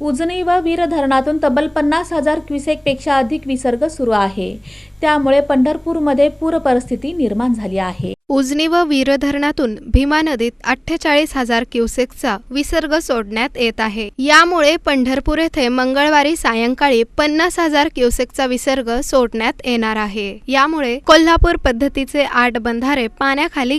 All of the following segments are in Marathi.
उजनी व वीर धरणातून तब्बल पन्नास हजार क्युसेकपेक्षा अधिक विसर्ग सुरू आहे. त्यामुळे पंढरपूरमध्ये पूर परिस्थिती निर्माण झाली आहे. उजनी व वीर धरणातून भीमा नदीत अठ्ठेचाळीस हजार क्युसेकचा विसर्ग सोडण्यात येत आहे. यामुळे पंढरपूर येथे मंगळवारी सायंकाळी पन्नास हजार क्युसेकचा विसर्ग सोडण्यात येणार आहे. यामुळे कोल्हापूर पद्धतीचे आठ बंधारे पाण्याखाली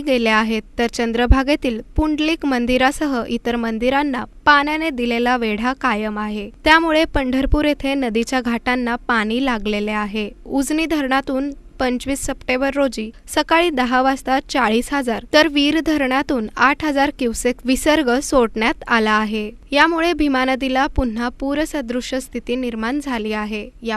गेले आहेत. तर चंद्रभागेतील पुंडलिक मंदिरासह इतर मंदिरांना पाण्याने दिलेला वेढा कायम आहे. त्यामुळे पंढरपूर येथे नदीच्या घाटांना पाणी लागलेले आहे. उजनी धरणातून पंचवीस सप्टेंबर रोजी सकाळी दहा वाजता चाळीस हजार तर वीर धरणातून आठ हजार क्युसेक विसर्ग सोडण्यात आला आहे. यामुळे भीमा नदीला पुन्हा पूरसदृश स्थिती निर्माण झाली आहे. या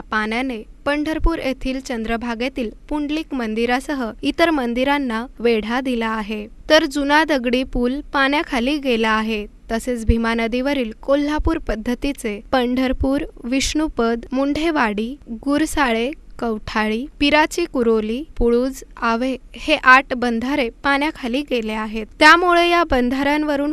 पाण्याने पंढरपूर येथील चंद्रभागेतील पुंडलिक मंदिरासह इतर मंदिरांना वेढा दिला आहे. तर जुना दगडी पूल पाण्याखाली गेला आहे. तसेच भीमा नदीवरील कोल्हापूर पद्धतीचे पंढरपूर विष्णुपद मुंढेवाडी गुरसाळे कवठाळी पिराची कुरोली पुळूज आवे हे आठ बंधारे पाण्याखाली गेले आहेत. त्यामुळे या बंधाऱ्यांवरून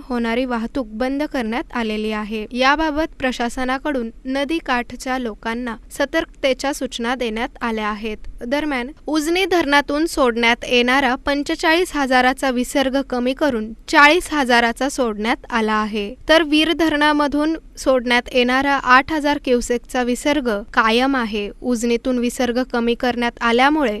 होणारी वाहतूक बंद करण्यात आलेली आहे. याबाबत प्रशासनाकडून नदी काठच्या लोकांना सतर्कतेच्या सूचना देण्यात आल्या आहेत. दरम्यान उजनी धरणातून सोडण्यात येणारा पंचेचाळीस हजाराचा विसर्ग कमी करून चाळीस हजाराचा सोडण्यात आला आहे. तर वीर धरणामधून सोडण्यात येणारा आठ हजार क्युसेकचा विसर्ग कायम आहे. उजनीतून विसर्ग कमी करण्यात आल्यामुळे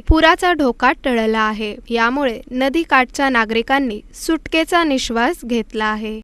पुराचा धोका टळला आहे. यामुळे नदी काठच्या नागरिकांनी सुटकेचा निश्वास घेतला आहे.